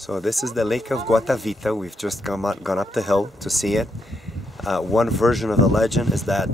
So this is the Lake of Guatavita. We've just gone up, gone up the hill to see it. Uh, one version of the legend is that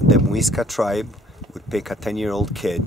the Muisca tribe would pick a 10-year-old kid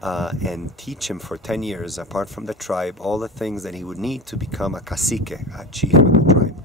uh, and teach him for 10 years, apart from the tribe, all the things that he would need to become a cacique, a chief of the tribe.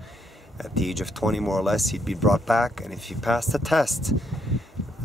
At the age of 20 more or less, he'd be brought back, and if he passed the test,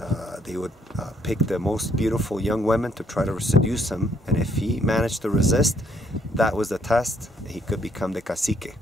uh, they would uh, pick the most beautiful young women to try to seduce him, and if he managed to resist, that was the test, he could become the cacique.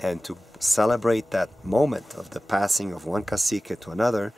And to celebrate that moment of the passing of one cacique to another,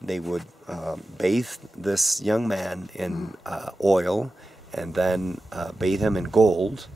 they would uh, bathe this young man in uh, oil and then uh, bathe him in gold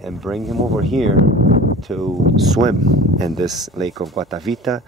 and bring him over here to swim in this lake of Guatavita.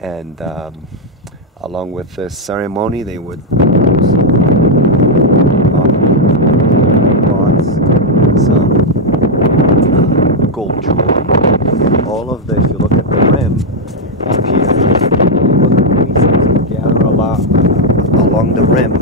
And um, along with this ceremony they would some uh, gold jewelry. all of the, if you look at the rim up here, all of the pieces would gather a lot along the rim,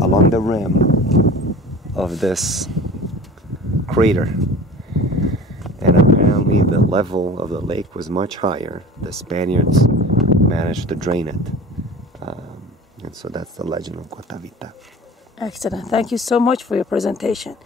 along the rim of this crater. Apparently the level of the lake was much higher. The Spaniards managed to drain it. Um, and so that's the legend of Guatavita. Excellent. Thank you so much for your presentation.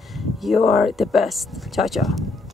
You are the best. Ciao, ciao.